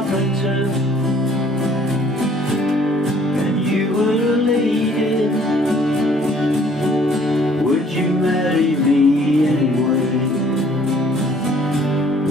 carpenter and you were a lady, would you marry me anyway?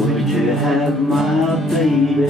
Would you have my baby?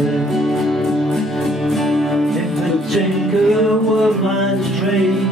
If the tinker were my trade,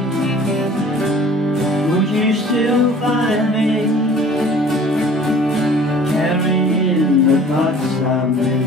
would you still find me? Carrying the pots I made.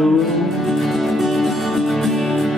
Sorrow.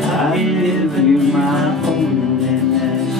I give you my holiness.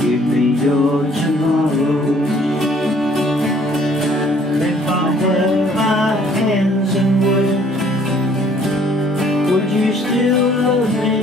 Give me your tomorrow. If I held my hands and would, would you still love me?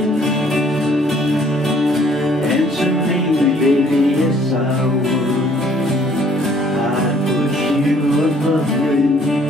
Answer me, baby, yes I would. I'd push you above me.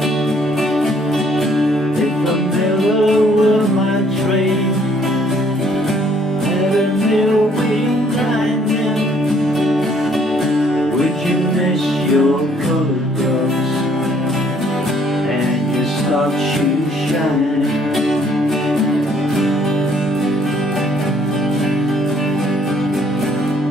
Shoes shining?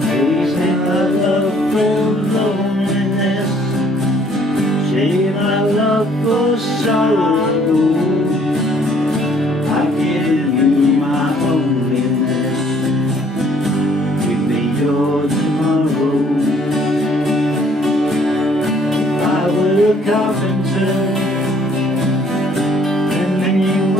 Raising my love from loneliness, my love for sorrow. I give you my. Give me your tomorrow. I and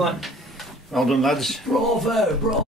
one. Well done, lads. Bravo, bravo.